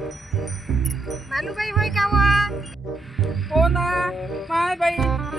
मालूबाई होय का वा? हो ना. माय बाई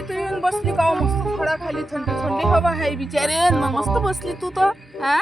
तू येऊन बसली का हो? मस्त झाडाखाली थंडी थंडी हवा आहे बिचारे. मग मस्त बसली तू तर. हा?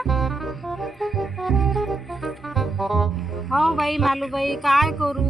हो बाई मालूबाई काय करू?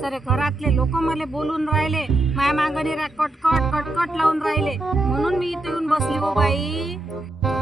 सरे घरातले लोक मला बोलून राहिले. माया मागणी कटकट कटकट लावून राहिले. म्हणून मी इथे येऊन बसली हो बाई.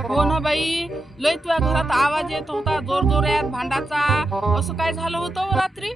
हो ना बाई लय तुझ्या घरात आवाज येत होता जोर जोरात भांडाचा. असं काय झालं होतं हो रात्री?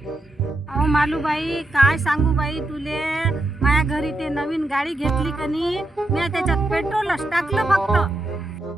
अहो मालूबाई काय सांगू बाई तुले? माया घरी ते नवीन गाडी घेतली कनी मी त्याच्यात पेट्रोलच टाकलं फक्त.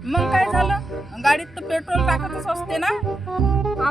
मग काय झालं? गाडीत तर पेट्रोल टाकतच असते ना?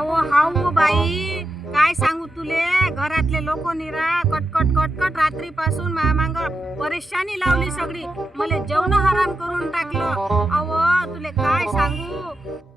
अहो हाऊ बाई. काय सांगू तुले? घरातले लोक निरा कटकट कटकट रात्रीपासून माया परेशानी लावली सगळी. मला जेवण हराम करून टाकलं. अहो तुले काय सांगू?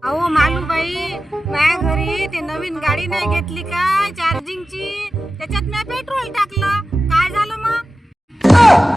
अहो मालूबाई माझ्या घरी ते नवीन गाडी नाही घेतली काय? चार्जिंगची? त्याच्यात मी पेट्रोल टाकलं. काय झालं मग?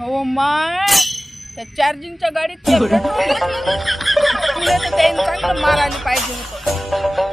हो माय त्या चार्जिंगच्या गाडीत तुला तर त्यांनी चांगलं मारायला पाहिजे होतं.